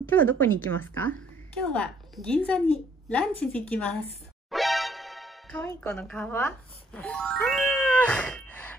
今日はどこに行きますか？今日は銀座にランチに行きます。可愛い子の顔は？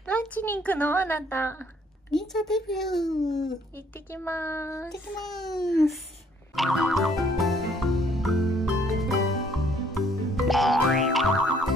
ランチに行くの？あなた。銀座デビュー。行ってきます。行ってきま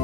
す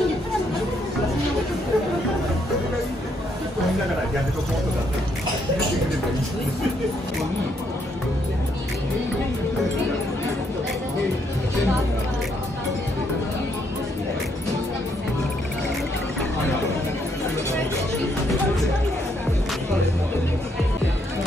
だからやめとこうとかって言ってくればいいです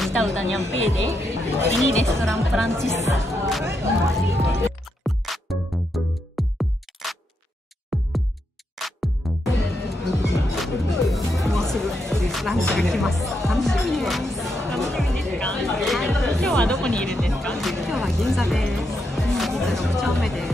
北歌にゃんぺーでミニレストランプランチス。もうす。ぐランチが来ます。楽しみです。楽しみです。か今日はどこにいるんです。か今日は銀座です。銀座六丁目です。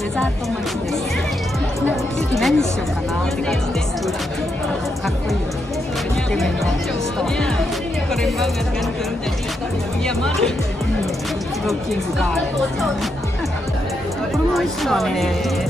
デザートマチです。ケーキ何しようかなって感じです。かっこいい。イケメンの人。Keren banget kan tuh jadi ya malu ロッキングガール。これも美味しいわね。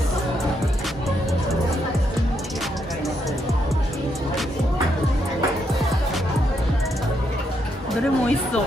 どれも美味しそう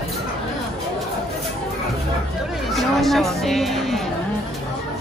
洋梨。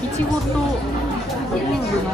いちごとルールの。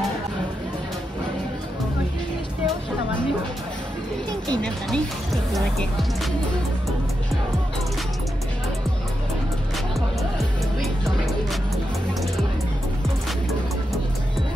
元気になったねちょっとだけ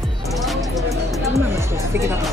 今の人素敵だった？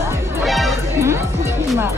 今。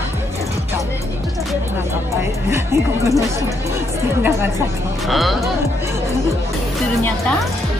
なんか外国の人素敵な感じだった。Ternyata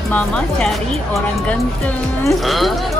mama cari orang ganteng.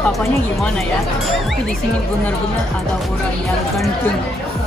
Papanya gimana ya? Tapi di sini benar-benar ada orang yang ganteng.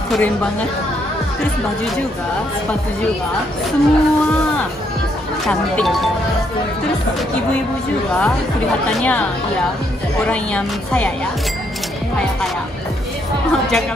Keren banget. Terus baju juga sepatu juga semua cantik. Terus ibu-ibu juga kelihatannya ya orang yang kaya ya. Kaya kaya. Jangan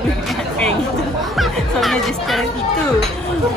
kayak gitu. Soalnya gesture itu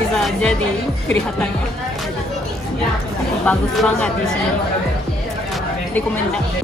bisa jadi kelihatannya bagus banget di sini rekomendasi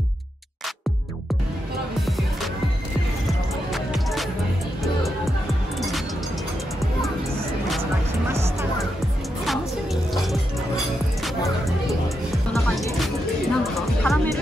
カラメ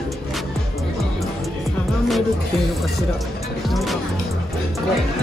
ルっていうのかしら。なんか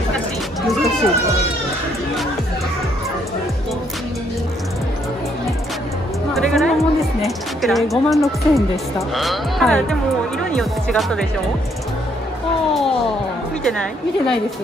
難しい難しい。くらえー5万6千円でした。ただはい。でも色によって違ったでしょ？お見てない？見てないです。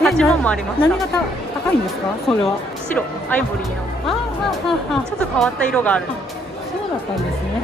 8万もありました何がた高いんですか？それは。白アイボリーのあはははちょっと変わった色があるそうだったんですね。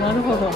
なるほど。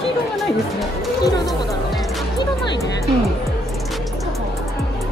黄色がないですね。黄色どこだろうね黄色ないねうん。今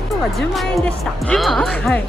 日は10万円でした。10万？はい。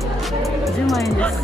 10万円です。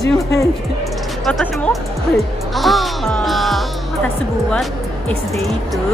10万円で。私もはい。 Ah, kita sebuat SD itu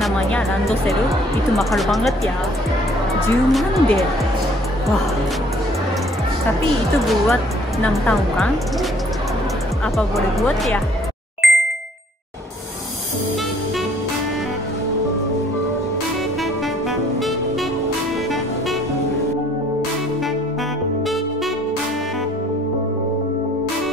namanya Landosel itu mahal banget ya 10 man deh wah tapi itu buat 6 tahun kan apa boleh buat ya